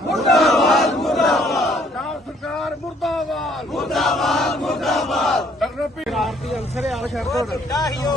ਮੁਰਦਾਬਾਦ ਮੁਰਦਾਬਾਦ। ਮੁਰਦਾਬਾਦ ਪੰਜਾਬ ਸਰਕਾਰ ਮੁਰਦਾਬਾਦ। ਮੁਰਦਾਬਾਦ ਮੁਰਦਾਬਾਦ। ਡਾਕਟਰ ਪੀ ਭਾਰਤੀ ਅੰਸਰ ਆ ਸ਼ਰਤ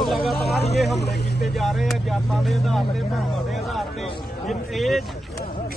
ਲਗਾਤਾਰ ਇਹ ਹਮਲੇ ਕੀਤੇ ਜਾ ਰਹੇ ਆ ਜਾਤਾਂ ਦੇ ਆਧਾਰ ਤੇ ਧਰਮਾਂ ਦੇ ਆਧਾਰ ਤੇ। ਇਹ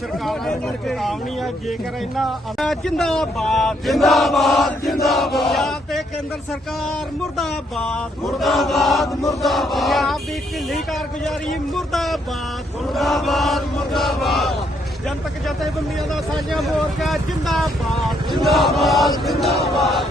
ਸਰਕਾਰਾਂ ਦੀ ਚੇਤਾਵਨੀ ਆ ਜੇਕਰ ਇਹਨਾਂ ਜਿੰਦਾਬਾਦ। ਜਿੰਦਾਬਾਦ ਜਿੰਦਾਬਾਦ। ਪੰਜਾਬ ਤੇ ਕੇਂਦਰ ਸਰਕਾਰ ਮੁਰਦਾਬਾਦ। ਮੁਰਦਾਬਾਦ ਮੁਰਦਾਬਾਦ। ਪੰਜਾਬ ਦੀ ਢਿੱਲੀ ਕਾਰਗੁਜ਼ਾਰੀ ਮੁਰਦਾਬਾਦ। ਮੁਰਦਾਬਾਦ ਮੁਰਦਾਬਾਦ। ਜਨਤਕ ਜਥੇਬੰਦੀਆਂ ਦਾ ਸਾਂਝਾ ਮੋਰਚਾ ਜਿੰਦਾਬਾਦ। ਜਿੰਦਾਬਾਦ ਜਿੰਦਾਬਾਦ।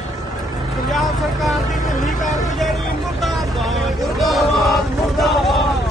ਪੰਜਾਬ ਸਰਕਾਰ ਦੀ ਢਿੱਲੀ ਕਾਰਗੁਜ਼ਾਰੀ ਮੁਰਦਾਬਾਦ। ਮੁਰਦਾਬਾਦ ਮੁਰਦਾਬਾਦ।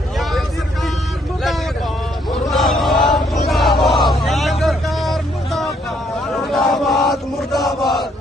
ਪੰਜਾਬ ਸਰਕਾਰ ਮੁਰਦਾਬਾਦ। ਮੁਰਦਾਬਾਦ ਮੁਰਦਾਬਾਦ। ਸਰਕਾਰ ਮੁਰਦਾਬਾਦ। ਮੁਰਦਾਬਾਦ ਮੁਰਦਾਬਾਦ।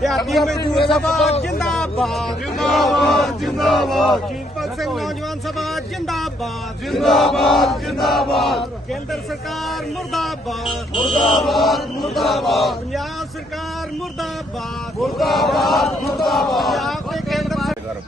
ਦਿਹਾਤੀ ਮਜ਼ਦੂਰ ਸਭਾ ਜਿੰਦਾਬਾਦ। ਜਿੰਦਾਬਾਦ। ਜਿੰਦਾਬਾਦ ਜੀਤਪਾਲ ਸਿੰਘ ਨੌਜਵਾਨ ਸਭਾ ਜਿੰਦਾਬਾਦ। ਜਿੰਦਾਬਾਦ ਜਿੰਦਾਬਾਦ। ਕੇਂਦਰ ਸਰਕਾਰ ਮੁਰਦਾਬਾਦ। ਮੁਰਦਾਬਾਦ ਮੁਰਦਾਬਾਦ। ਪੰਜਾਬ ਸਰਕਾਰ ਮੁਰਦਾਬਾਦ। ਮੁਰਦਾਬਾਦ ਮੁਰਦਾਬਾਦ ਪੰਜਾਬ ਤੇ ਕੇਂਦਰ ਸਰਕਾਰ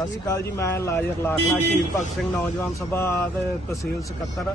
ਸਤਿ ਸ਼੍ਰੀ ਅਕਾਲ ਜੀ, ਮੈਂ ਲਾਜਰ ਲਾਖਨਾ, ਸ਼ਹੀਦ ਭਗਤ ਸਿੰਘ, ਨੌਜਵਾਨ ਸਭਾ ਦੇ ਤਹਿਸੀਲ ਸਕੱਤਰ।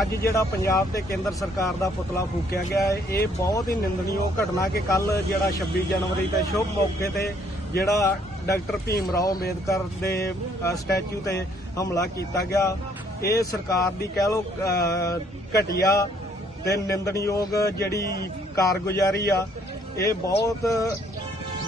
ਅੱਜ ਜਿਹੜਾ ਪੰਜਾਬ ਤੇ ਕੇਂਦਰ ਸਰਕਾਰ ਦਾ ਪੁਤਲਾ ਫੂਕਿਆ ਗਿਆ ਹੈ, ਇਹ ਬਹੁਤ ਹੀ ਨਿੰਦਣਯੋਗ ਘਟਨਾ ਕਿ ਕੱਲ ਜਿਹੜਾ 26 ਜਨਵਰੀ ਤੇ ਸ਼ੁਭ ਮੌਕੇ ਤੇ ਜਿਹੜਾ ਡਾਕਟਰ ਭੀਮ ਰਾਓ ਅੰਬੇਦਕਰ ਦੇ ਸਟੈਚੂ ਤੇ ਹਮਲਾ ਕੀਤਾ ਗਿਆ। ਇਹ ਸਰਕਾਰ ਦੀ ਕਹਿ ਲੋ ਘਟਿਆ ਤੇ ਨਿੰਦਣਯੋਗ ਜਿਹੜੀ ਕਾਰਗੁਜ਼ਾਰੀ ਆ, ਇਹ ਬਹੁਤ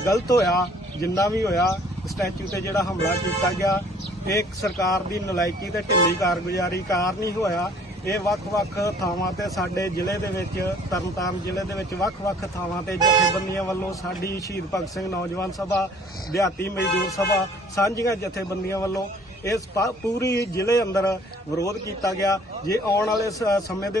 ਗਲਤ ਹੋਇਆ, ਜਿੰਨਾ ਵੀ ਹੋਇਆ। ਸਟੈਚੂ ਤੇ ਜਿਹੜਾ ਹਮਲਾ ਕੀਤਾ ਗਿਆ, ਇਹ ਸਰਕਾਰ ਦੀ ਨਲਾਇਕੀ ਤੇ ਢਿੱਲੀ ਕਾਰਗੁਜ਼ਾਰੀ ਕਾਰਨ ਹੀ ਹੋਇਆ। ਇਹ ਵੱਖ-ਵੱਖ ਥਾਵਾਂ ਤੇ ਸਾਡੇ ਜ਼ਿਲ੍ਹੇ ਦੇ ਵਿੱਚ, ਤਰਨਤਾਰਨ ਜ਼ਿਲ੍ਹੇ ਦੇ ਵਿੱਚ ਵੱਖ-ਵੱਖ ਥਾਵਾਂ ਤੇ ਜਥੇਬੰਦੀਆਂ ਵੱਲੋਂ ਸਾਡੀ ਸ਼ਹੀਦ ਭਗਤ ਸਿੰਘ ਨੌਜਵਾਨ ਸਭਾ, ਦਿਹਾਤੀ ਮਜ਼ਦੂਰ ਸਭਾ, ਸਾਂਝੀਆਂ ਜਥੇਬੰਦੀਆਂ ਵੱਲੋਂ ਇਸ ਪ- ਪੂਰੀ ਜ਼ਿਲ੍ਹੇ ਅੰਦਰ ਵਿਰੋਧ ਕੀਤਾ ਗਿਆ। ਜੇ ਆਉਣ ਵਾਲੇ ਸ- ਸਮੇਂ ਦੇ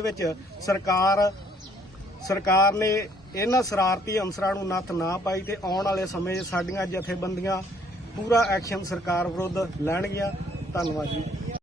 ਵਿੱਚ ਸਰਕਾਰ ਸਰਕਾਰ ਨੇ ਇਹਨਾਂ ਸ਼ਰਾਰਤੀ ਅਨਸਰਾਂ ਨੂੰ ਨੱਥ ਨਾ ਪਾਈ ਤੇ ਆਉਣ ਵਾਲੇ ਸਮੇਂ ਸਾਡੀਆਂ ਜਥੇਬੰਦੀਆਂ ਪੂਰਾ ਐਕਸ਼ਨ ਸਰਕਾਰ ਵਿਰੁੱਧ ਲੈਣਗੀਆਂ। ਧੰਨਵਾਦ ਜੀ।